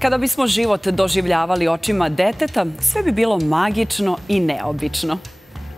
Kada bismo život doživljavali očima deteta, sve bi bilo magično i neobično.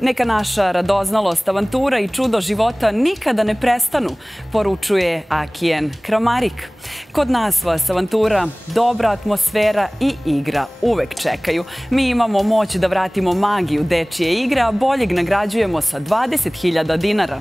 Neka naša radoznalost, avantura i čudo života nikada ne prestanu, poručuje Akijen Kramarik. Kod nas vas avantura, dobra atmosfera i igra uvek čekaju. Mi imamo moć da vratimo magiju dečije igre, a boljeg nagrađujemo sa 20.000 dinara.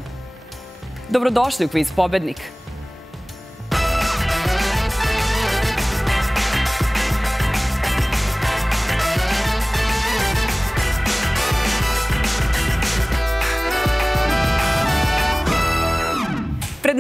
Dobrodošli u kviz Pobednik.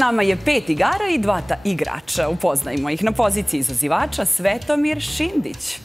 Nama je pet igara i dva ta igrača. Upoznajmo ih na poziciji izazivača Svetomir Šindić.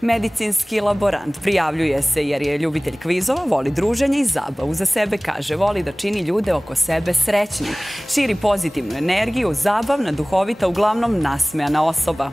Medicinski laborant prijavljuje se jer je ljubitelj kvizova, voli druženje i zabavu za sebe, kaže, voli da čini ljude oko sebe srećni. Širi pozitivnu energiju, zabavna, duhovita, uglavnom nasmejana osoba.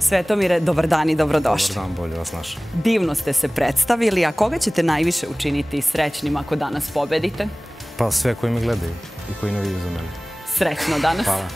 Svetomire, dobar dan i dobrodošli. Dobar dan, bolje vas naša. Divno ste se predstavili, a koga ćete najviše učiniti srećnim ako danas pobedite? Pa sve koji me gledaju i koji naviju za mene. Srećno danas. Hvala.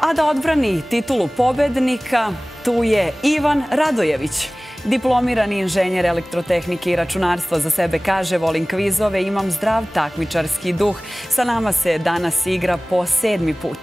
A da odbrani titulu pobednika, tu je Ivan Radojević. Diplomirani inženjer elektrotehnike i računarstva za sebe kaže volim kvizove, imam zdrav takmičarski duh. Sa nama se danas igra po sedmi put.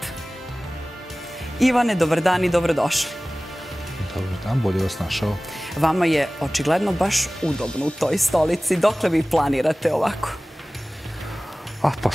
Ivane, dobar dan i dobrodošli. Dobar dan, bolje vas našao. Vama je očigledno baš udobno u toj stolici. Dokle vi planirate ovako? A pa,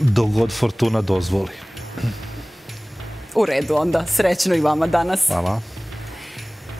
dogod Fortuna dozvoli. U redu onda, srećno i vama danas. Hvala.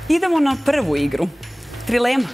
Idemo na prvu igru. Trilema.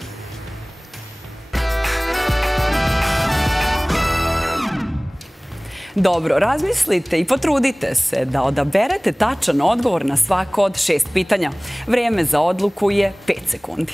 Dobro, razmislite i potrudite se da odaberete tačan odgovor na svako od šest pitanja. Vrijeme za odluku je 5 sekundi.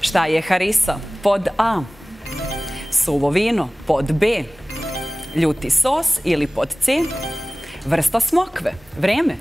Šta je Harisa? Pod A. Suvo vino. Pod B. Ljuti sos ili pod C. Vrsta smokve. vreme.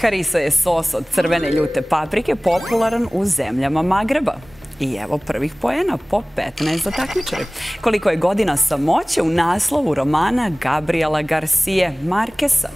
Harisa je sos od crvene ljute paprike, popularan u zemljama Magreba. I evo prvih poena po 15 za takmičare. Koliko je godina samoće u naslovu romana Gabriela Garcije Markesa?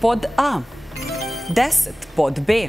Pod A. 10. Pod B.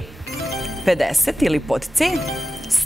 50 ili pod C.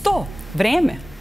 100. Vreme.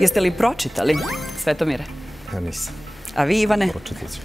Jeste li pročitali, Svetomire? Ja nisam. A vi, Ivane? Pročitat ću.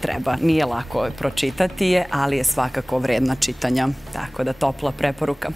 Treba. Nije lako pročitati je, ali je svakako vredna čitanja. Tako da topla preporuka.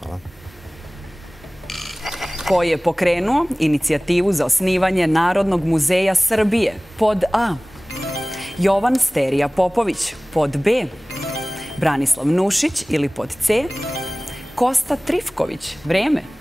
Hvala koji je pokrenuo inicijativu za osnivanje Narodnog muzeja Srbije? Pod A. Jovan Sterija Popović. Pod B. Branislav Nušić ili pod C. Kosta Trifković. Vreme.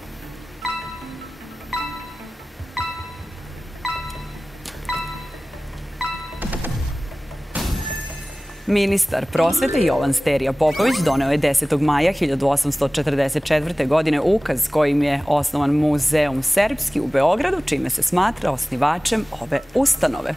Ministar prosvete Jovan Sterija Popović doneo je 10. maja 1844. godine ukaz kojim je osnovan Muzeum Serbski u Beogradu, čime se smatra osnivačem ove ustanove.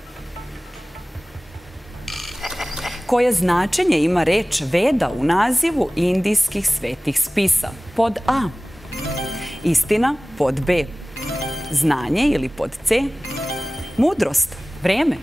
Koje značenje ima reč Veda u nazivu indijskih svetih spisa? Pod A. Istina. Pod B. Znanje ili pod C. Mudrost. Vreme.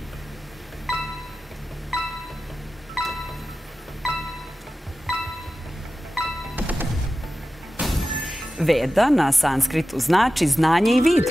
Veda na sanskritu znači znanje i vid.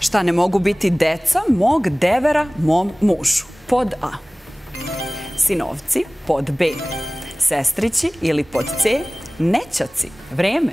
Šta ne mogu biti deca mog devera mom mužu? Pod A. Sinovci. Pod B. Sestrići ili pod C. Nećaci. Vreme.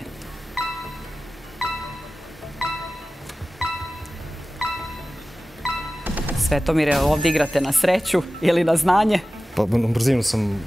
Svetomire, ovdje igrate na sreću ili na znanje? Pa brzinu sam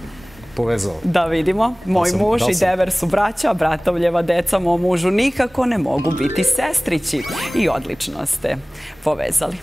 povezao. Da vidimo. Moj sam- muž i dever su braća, bratovljeva deca mom mužu nikako ne mogu biti sestrići. I odlično ste povezali.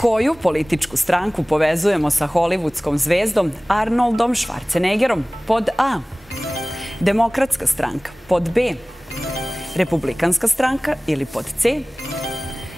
Koju političku stranku povezujemo sa hollywoodskom zvezdom Arnoldom Schwarzeneggerom? Pod A. Demokratska stranka. Pod B. Republikanska stranka ili pod C.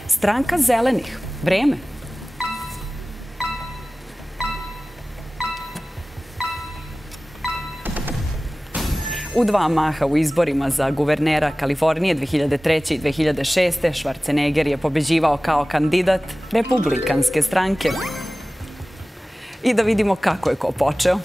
Stranka zelenih. Vreme. U dva maha u izborima za guvernera Kalifornije 2003. i 2006. Schwarzenegger je pobeđivao kao kandidat Republikanske stranke. I da vidimo kako je ko počeo.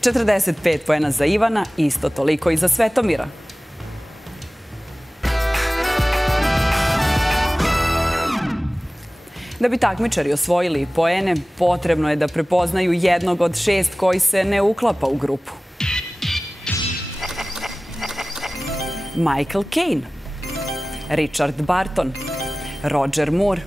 45 pojena za Ivana, isto toliko i za Svetomira. Da bi takmičari osvojili poene, potrebno je da prepoznaju jednog od šest koji se ne uklapa u grupu. Michael Caine, Richard Barton, Roger Moore,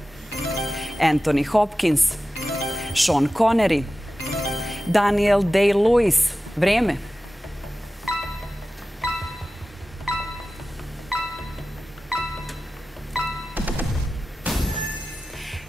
Anthony Hopkins, Sean Connery, Daniel Day-Lewis. Vreme.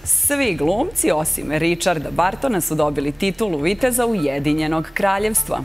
Svi glumci, osim Richarda Bartona, su dobili titulu viteza Ujedinjenog kraljevstva.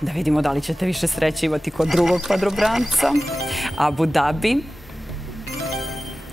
Da vidimo da li ćete više sreće imati kod drugog padrobranca. Abu Dhabi,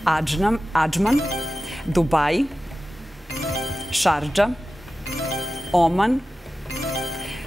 Adžman, Adžman, Dubai, Šarđa, Oman,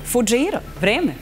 Fuđira, vreme.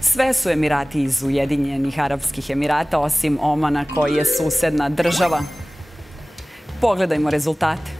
Sve su Emirati iz Ujedinjenih Arabskih Emirata, osim Omana koji je susedna država. Pogledajmo rezultate.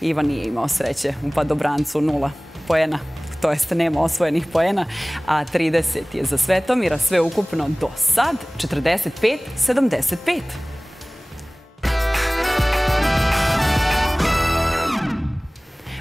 Ivan nije imao sreće u padobrancu nula poena, to jest nema osvojenih poena, a 30 je za Svetomira, sve ukupno do sad 45-75.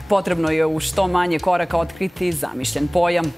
Potrebno je u što manje koraka otkriti zamišljen pojam.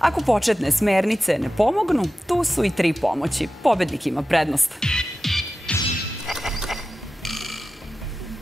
Ako početne smernice ne pomognu, tu su i tri pomoći. Pobednik ima prednost.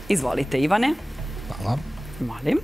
Izvolite, Ivane. Hvala. Molim.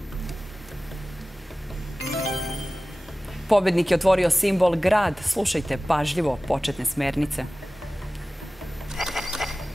Pobednik je otvorio simbol grad. Slušajte pažljivo početne smernice.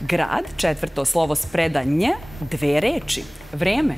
Grad, četvrto slovo spreda nje, dve reči. Vreme.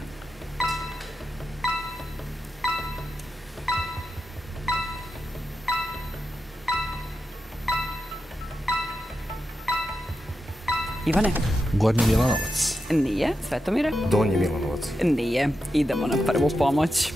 Ivane? Gornji Milanovac. Nije. Svetomire? Donji Milanovac. Nije. Idemo na prvu pomoć.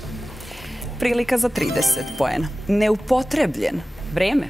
Prilika za 30 poena. Neupotrebljen. Vreme.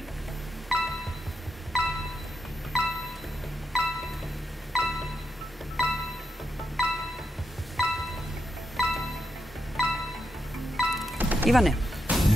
Ivane,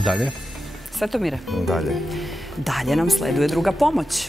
Dalje. Svetomire. Dalje. Dalje nam sleduje druga pomoć.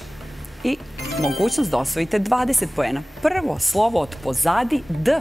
I mogućnost da osvojite 20 poena. Prvo slovo od pozadi D.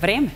Vreme.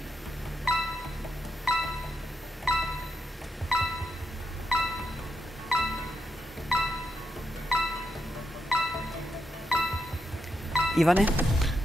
Ivane,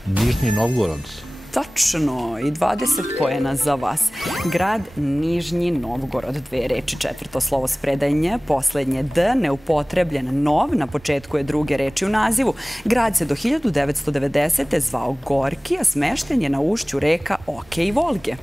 Nižni Novgorod tačno i 20 poena za vas. Grad Nižnji Novgorod, dve reči, četvrto slovo spredanje, poslednje D, neupotrebljen nov, na početku je druge reči u nazivu. Grad se do 1990. zvao Gorki, a smešten je na ušću reka Oke i Volge.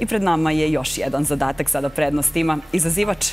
I pred nama je još jedan zadatak, sada prednost ima izazivač.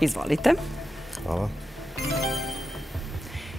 Izvolite. Hvala.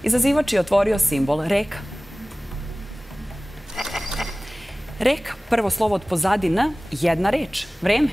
Izazivač je otvorio simbol reka. Reka, prvo slovo od pozadi N, jedna reč. Vreme.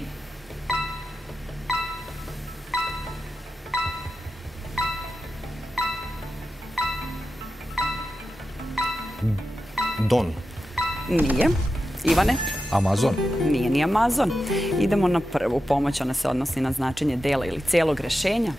Don. Nije. Ivane? Amazon. Nije ni Amazon. Idemo na prvu pomoć, ona se odnosi na značenje dela ili cijelog rešenja.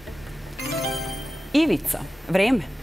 Ivica, vreme.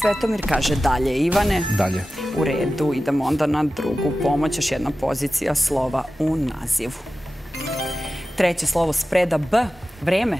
Svetomir kaže dalje. Ivane, Dalje. u redu. Idemo onda na drugu pomoć, još jedna pozicija slova u nazivu. Treće slovo spreda B, vreme.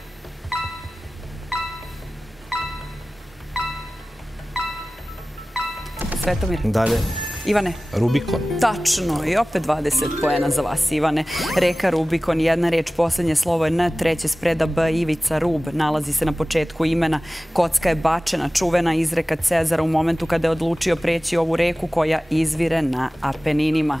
Svetomir, Dalje. Ivane? Rubikon. Tačno, i opet 20 poena za vas, Ivane. Reka Rubikon, jedna reč, posljednje slovo je N, treće spreda B, Ivica Rub, nalazi se na početku imena. Kocka je bačena, čuvena izreka Cezara u momentu kada je odlučio preći ovu reku koja izvire na Apeninima.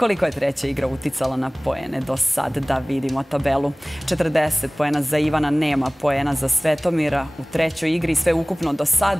Koliko je treća igra uticala na poene do sad da vidimo tabelu? 40 poena za Ivana, nema poena za Svetomira. U trećoj igri sve ukupno do sad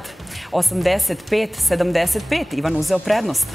85-75. Ivan uzeo prednost.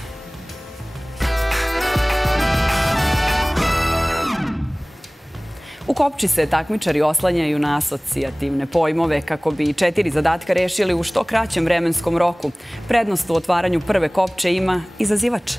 U Kopči se takmičari oslanjaju na asocijativne pojmove kako bi četiri zadatka rešili u što kraćem vremenskom roku. Prednost u otvaranju prve kopče ima izazivač.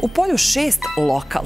U polju šest lokal.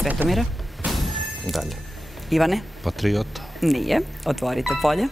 Svetomira? Dalje. Ivane? Patriota. Nije. Otvorite polje.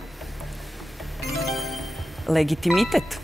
Legitimitet.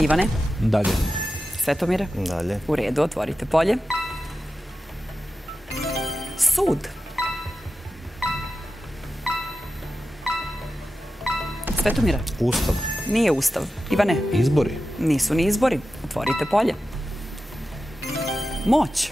Ivane? Dalje. Svetomire? Dalje. U redu, otvorite polje. Sud. Svetomira? Ustav. Nije ustav. Ivane? Izbori. Nisu ni izbori. Otvorite polje. Moć.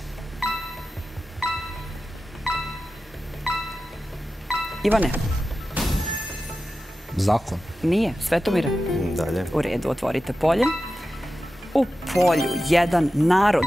Ivane? Zakon. Nije. Svetomira? Dalje. U redu, otvorite polje. U polju jedan narod.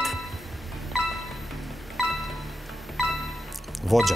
Vođa.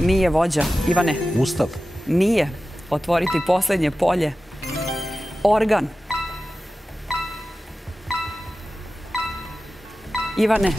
Nije vođa. Ivane? Ustav. Nije. Otvorite i posljednje polje. Organ. Ivane?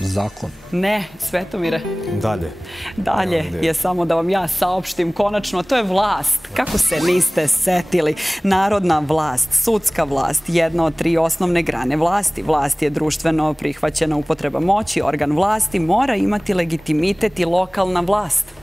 Zakon. Ne, Svetomire. Dalje. Dalje je samo da vam ja saopštim konačno, to je vlast. Kako se niste setili? Narodna vlast, sudska vlast, jedna od tri osnovne grane vlasti. Vlast je društveno prihvaćena upotreba moći, organ vlasti mora imati legitimitet i lokalna vlast.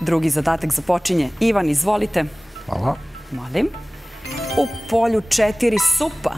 Drugi zadatak započinje. Ivan, izvolite. Hvala. Molim. U polju četiri supa.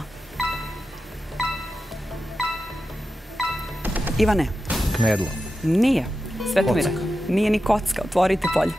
Ivane, Knedlo. nije. Svetomira, Kocka. nije ni kocka. Otvorite polje.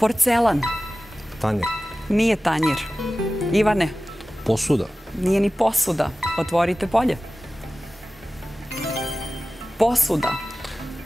Porcelan, Tanjer. nije tanjir. Ivane, Posuda. nije ni posuda. Otvorite polje. Posuda.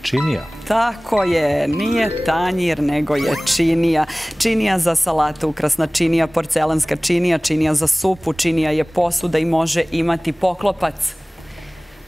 Činija. Tako je, nije tanjir, nego je činija. Činija za salatu, ukrasna činija, porcelanska činija, činija za supu, činija je posuda i može imati poklopac.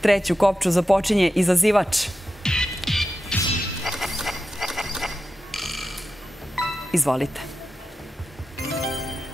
Treću kopču započinje izazivač. Izvolite.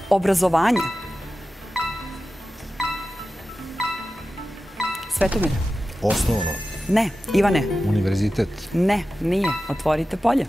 Obrazovanje. Svetomir. Osnovno. Ne. Ivane. Univerzitet. Ne, nije. Otvorite polje.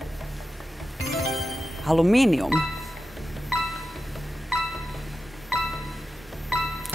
Aluminijum.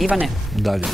Ivane, Dalje.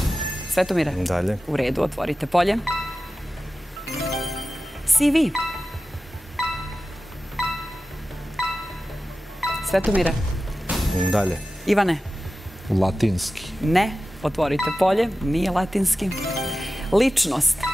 Svetomire. Dalje. U redu, otvorite polje. CV. Svetomire. Dalje. Ivane. Latinski. Ne, otvorite polje. Nije latinski. Ličnost.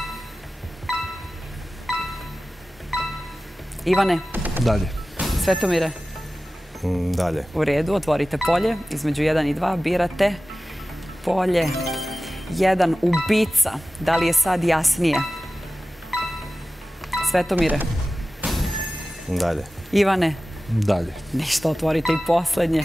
Ivane. Dalje. Svetomire. Dalje. U redu, otvorite polje. Između 1 i 2 birate polje. Jedan ubica. Da li je sad jasnije? Svetomire. Dalje. Ivane. Dalje. Ništa, otvorite i poslednje.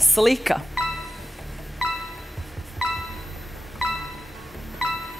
Slika.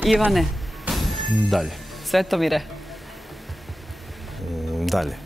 Ivane. Dalje. Svetomire. Dalje.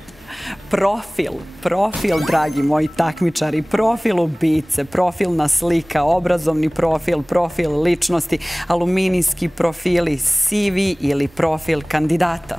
Profil, profil, dragi moji takmičari, profil ubice, profilna slika, obrazovni profil, profil ličnosti, aluminijski profili, CV ili profil kandidata.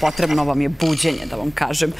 Potrebno vam je buđenje, da vam kažem.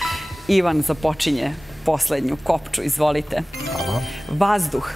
Ivan započinje poslednju kopču, izvolite. Hvala. Vazduh.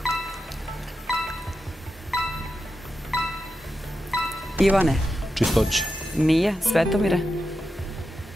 Ivane, Čistoća. nije, Svetomire?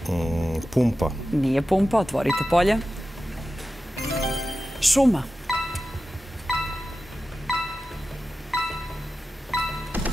Mm, Pumpa. Nije pumpa, otvorite polje. Šuma.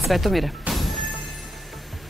Svetomire,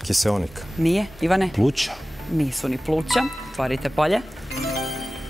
Kiseonik. nije. Ivane, Pluća. nisu ni pluća. Otvorite polje.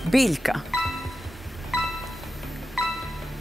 Biljka.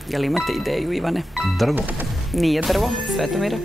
Jel imate ideju, Ivane? Drvo. Nije drvo. Svetomire,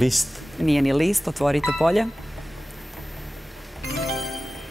List. nije ni list. Otvorite polje.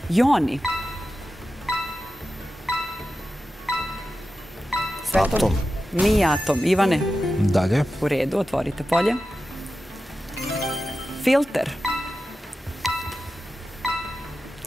Joni. Atom. Nije atom. Ivane, Dalje. u redu. Otvorite polje. Filter.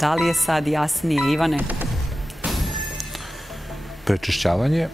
Da li je sad jasnije, Ivane? Prečišćavanje.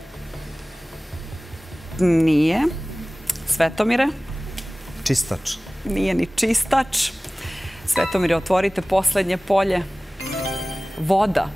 Nije. Svetomire? Čistač. Nije ni čistač. Svetomire, otvorite poslednje polje. Voda.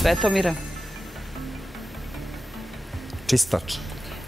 Svetomire? Čistač.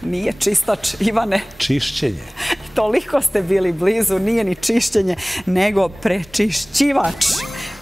Nije čistač, Ivane. Čišćenje. Toliko ste bili blizu, nije ni čišćenje, nego prečišćivač.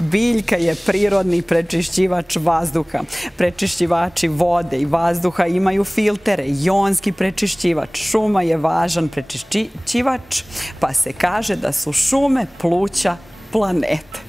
Biljka je prirodni prečišćivač vazduha. Prečišćivači vode i vazduha imaju filtere. Jonski prečišćivač. Šuma je važan prečišćivač, pa se kaže da su šume pluća planete.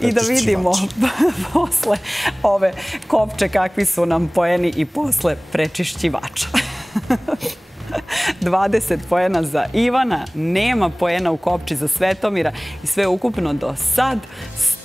I da vidimo posle ove kopče kakvi su nam poeni i posle prečišćivača. 20 poena za Ivana, nema poena u kopči za Svetomira i sve ukupno do sad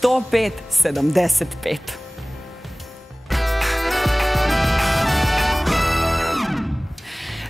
105-75.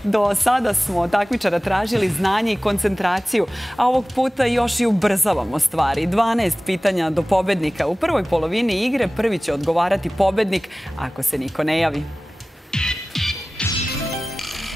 Do sada smo takmičara tražili znanje i koncentraciju, a ovog puta još i ubrzavamo stvari. 12 pitanja do pobednika. U prvoj polovini igre prvi će odgovarati pobednik ako se niko ne javi.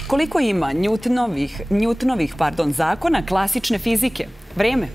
Koliko ima Newtonovih, Newtonovih pardon, zakona klasične fizike? Vreme.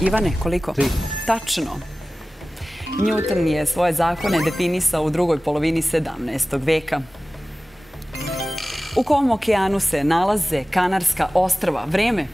Ivane, koliko? Tri. Tačno. Newton je svoje zakone definisao u drugoj polovini 17. veka. U kom okeanu se nalaze Kanarska ostrava? Vreme.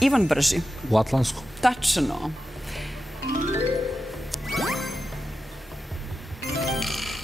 Ivan Brži. U Atlantsku. Tačno.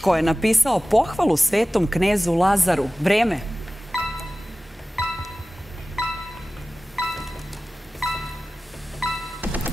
Ko je napisao pohvalu svetom knezu Lazaru? Vreme.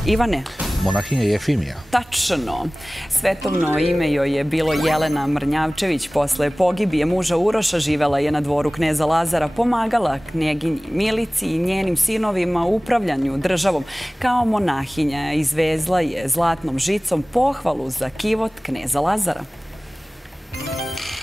Ivane, Monahinja Jefimija. tačno. Svetovno ime joj je bilo Jelena Mrnjavčević. Posle pogibije muža Uroša živela je na dvoru kneza Lazara, pomagala knjeginji Milici i njenim sinovima u upravljanju državom. Kao monahinja izvezla je zlatnom žicom pohvalu za kivot kneza Lazara.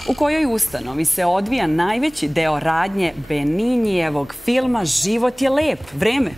U kojoj ustanovi se odvija najveći deo radnje Beninijevog filma Život je lep. Vreme.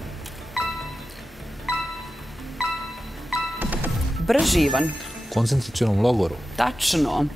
Brži Ivan. Koncentracijonom logoru. Tačno.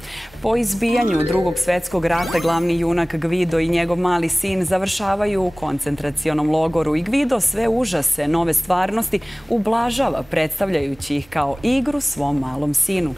Po izbijanju drugog svetskog rata glavni junak Gvido i njegov mali sin završavaju u koncentracionom logoru i Gvido sve užase nove stvarnosti ublažava predstavljajući ih kao igru svom malom sinu.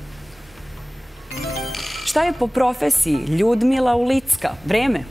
Šta je po profesiji Ljudmila Ulicka? Vreme.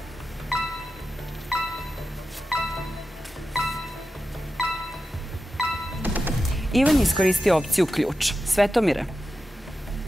Ivan je iskoristio opciju ključ. Svetomire.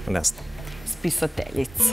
Ne znam. Spisateljica.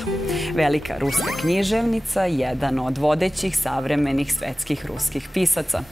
Velika ruska književnica, jedan od vodećih savremenih svetskih ruskih pisaca.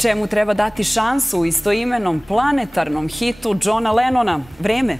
Čemu treba dati šansu u istoimenom planetarnom hitu Johna Lennona? Vreme.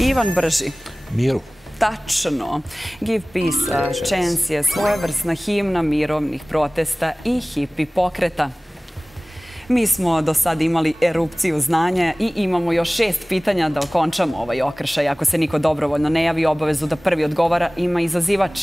Ivan Brži. Miru. Tačno. Give Peace a Chance je svojevrsna himna mirovnih protesta i hipi pokreta. Mi smo do sad imali erupciju znanja i imamo još šest pitanja da okončamo ovaj okršaj. Ako se niko dobrovoljno ne javi obavezu da prvi odgovara, ima izazivač.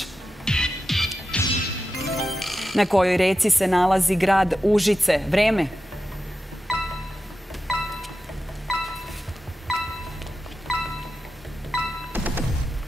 Na kojoj reci se nalazi grad Užice? Vreme.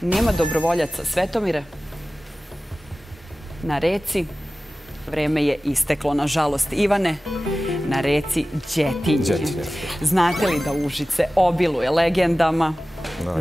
Nema dobrovoljaca. Svetomire? Na reci. Vreme je isteklo, nažalost. Ivane, na reci Đetinje. Đetinje. Znate li da Užice obiluje legendama?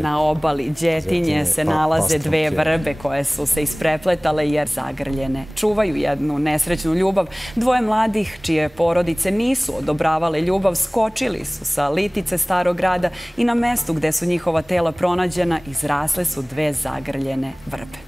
Na obali Đetinje se pa- nalaze dve vrbe koje su se isprepletale jer zagrljene. Čuvaju jednu nesrećnu ljubav. Dvoje mladih čije porodice nisu odobravale ljubav skočili su sa litice starog grada i na mestu gde su njihova tela pronađena izrasle su dve zagrljene vrbe.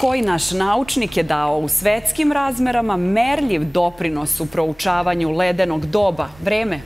koji naš naučnik je dao u svetskim razmerama merljiv doprinos u proučavanju ledenog doba. Vreme.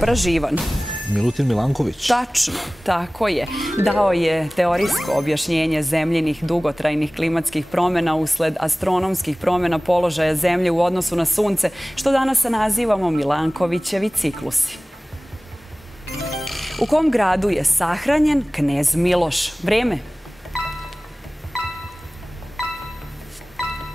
Brž Ivan. Milutin Milanković. Tačno, tako je. Dao je teorijsko objašnjenje zemljinih dugotrajnih klimatskih promjena usled astronomskih promjena položaja zemlje u odnosu na sunce, što danas nazivamo Milankovićevi ciklusi. U kom gradu je sahranjen knez Miloš? Vreme.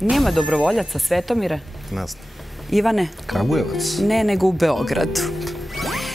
Nema dobrovoljaca, Svetomire. Ne znam. Ivane? Kragujevac. Ne, nego u Beogradu.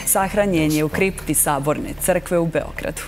Sahranjen je u kripti Saborne crkve u Beogradu.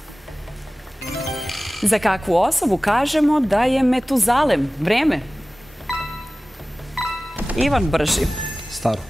Za kakvu osobu kažemo da je Metuzalem? Vreme? Ivan Brži. Staro.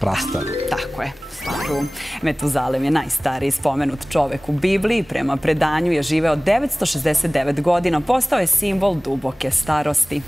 Prastaro. Tako je, staru. Metuzalem je najstariji spomenut čovek u Bibliji. Prema predanju je živeo 969 godina. Postao je simbol duboke starosti.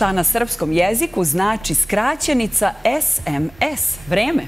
Šta na srpskom jeziku znači skraćenica SMS? Vreme.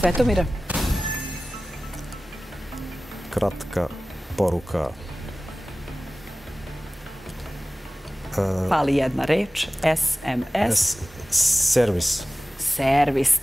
Svetomira. Kratka poruka. Pali jedna reč. SMS. S- Servis. Servis,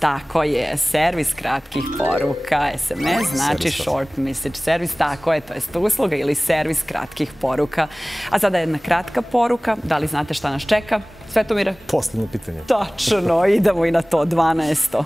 tako je. Servis kratkih poruka. SMS znači Servis. short message service, tako je. To je usluga ili servis kratkih poruka. A sada jedna kratka poruka. Da li znate šta nas čeka? Svetomire? Posljednje pitanje. Tačno, idemo i na to, 12.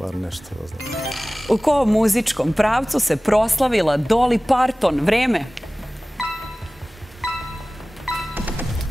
Bar nešto da znam. U kom muzičkom pravcu se proslavila Dolly Parton? Vreme.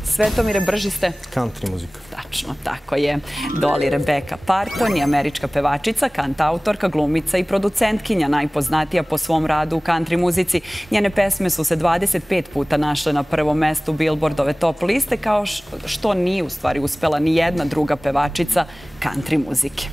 Svetomire, brži ste. Country muzika. Tačno, tako je. Dolly Rebecca Parton je američka pevačica, kantautorka, glumica i producentkinja, najpoznatija po svom radu u country muzici. Njene pesme su se 25 puta našle na prvom mestu Billboardove top liste, kao što nije u stvari uspela ni jedna druga pevačica country muzike.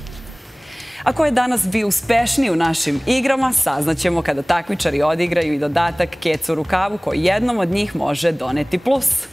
A ko je danas bio uspešniji u našim igrama, saznaćemo kada takmičari odigraju i dodatak kecu rukavu koji jednom od njih može doneti plus.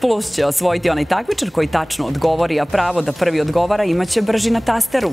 Plus će osvojiti onaj takmičar koji tačno odgovori, a pravo da prvi odgovara imaće brži na tasteru.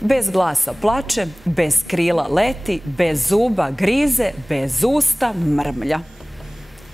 Bez glasa plače, bez krila leti, bez zuba grize, bez usta mrmlja.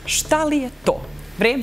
Šta li je to? Vreme?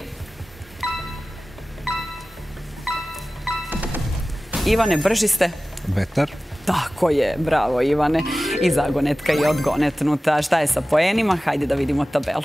Ivane, brži ste. Vetar. Tako je, bravo Ivane. I zagonetka je odgonetnuta. Šta je sa poenima? Hajde da vidimo tabelu.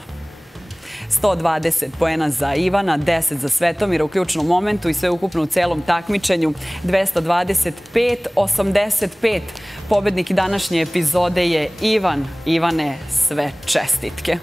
120 poena za Ivana, 10 za Svetomira u ključnom momentu i sve ukupno u celom takmičenju. 225-85. Pobednik današnje epizode je Ivan. Ivane, sve čestitke.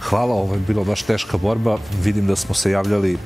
Hvala, ovo je bilo baš teška borba. Vidim da smo se javljali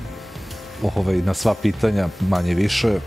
ovaj, na sva pitanja, manje više,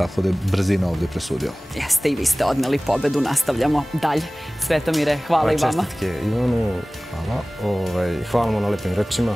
tako da je brzina ovdje presudila. Jeste i vi ste odneli pobedu. Nastavljamo dalje. Svetomire, hvala i vama. Čestitke Ivanu. Hvala. Ovaj, hvala mu na lepim rečima.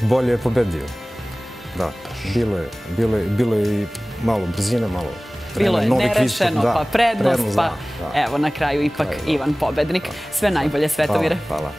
Bolje je pobedio. Da, bilo je, bilo je, bilo je i malo brzine, malo Bilo je nerešeno, da, pa prednost, prednost, pa da, evo na kraju ipak Kraju. Ivan pobednik. Sve najbolje, Svetomire. Hvala, hvala.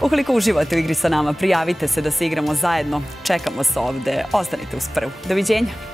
Ukoliko uživate u igri sa nama, prijavite se da se igramo zajedno. Čekamo se ovde. Ostanite uz prvu. Doviđenja.